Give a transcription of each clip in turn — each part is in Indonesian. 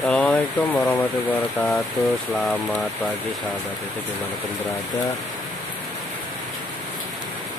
Assalamualaikum warahmatullahi wabarakatuh. Selamat pagi sahabat itu di mana pun berada.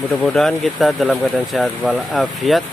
Mudah-mudahan kita dalam keadaan sehat walafiat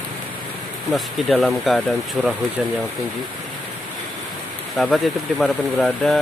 Meski dalam keadaan curah hujan yang tinggi. Sahabat itu di mana pun berada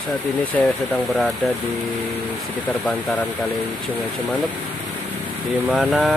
Saat ini saya sedang berada di sekitar bantaran kali Sungai Cimanuk di mana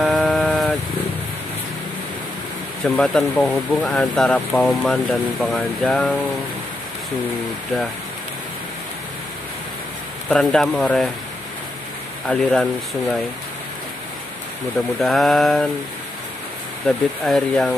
jembatan penghubung antara Pauman dan Penganjang sudah terendam oleh aliran sungai. Mudah-mudahan debit air yang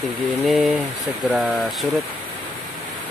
tinggi ini segera surut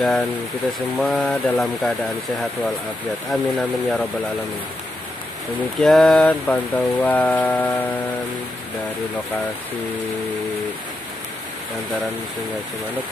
dan kita semua dalam keadaan sehat walafiat. Amin amin ya rabbal alamin. Demikian pantauan dari lokasi bantaran Sungai Cimanuk.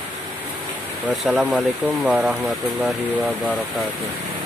Wassalamualaikum warahmatullahi wabarakatuh.